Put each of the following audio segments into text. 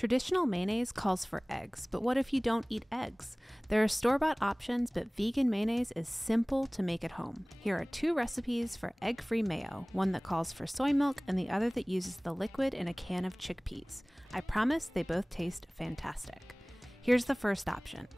Traditional mayonnaise calls for eggs, but what if you don't eat eggs? There are store bought options, but vegan mayonnaise is simple to make at home. Here are two recipes for egg free mayo one that calls for soy milk, and the other that uses the liquid in a can of chickpeas. I promise they both taste fantastic. Here's the first option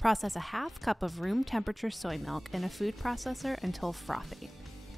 process a half cup of room temperature soy milk in a food processor until frothy.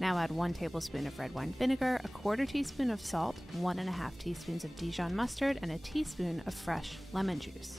Now add one tablespoon of red wine vinegar, a quarter teaspoon of salt, one and a half teaspoons of Dijon mustard, and a teaspoon of fresh lemon juice.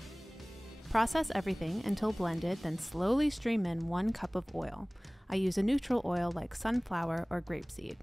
Process everything until blended, then slowly stream in one cup of oil. I use a neutral oil like sunflower or grapeseed.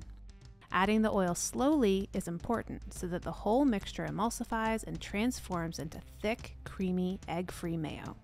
Adding the oil slowly is important so that the whole mixture emulsifies and transforms into thick, creamy, egg free mayo.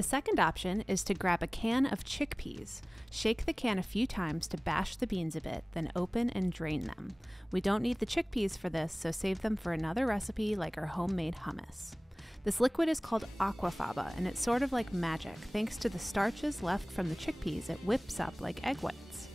The second option is to grab a can of chickpeas. Shake the can a few times to bash the beans a bit, then open and drain them. We don't need the chickpeas for this, so save them for another recipe like our homemade hummus. This liquid is called aquafaba, and it's sort of like magic. Thanks to the starches left from the chickpeas, it whips up like egg whites.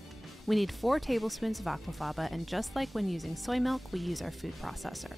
We need 4 tablespoons of aquafaba, and just like when using soy milk, we use our food processor.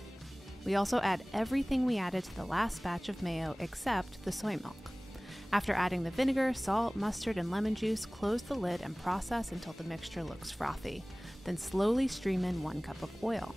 We also add everything we added to the last batch of mayo except the soy milk. After adding the vinegar, salt, mustard, and lemon juice, close the lid and process until the mixture looks frothy. Then slowly stream in one cup of oil.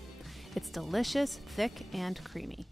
It's delicious, thick, and creamy.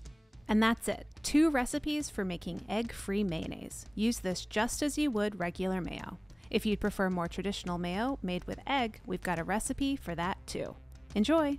And that's it. Two recipes for making egg free mayonnaise. Use this just as you would regular mayo. If you'd prefer more traditional mayo made with egg, we've got a recipe for that too. Enjoy!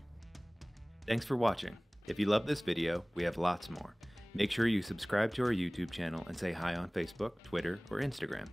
Thanks for watching. If you love this video, we have lots more. Make sure you subscribe to our YouTube channel and say hi on Facebook, Twitter, or Instagram.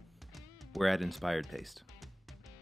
We're at Inspired Taste.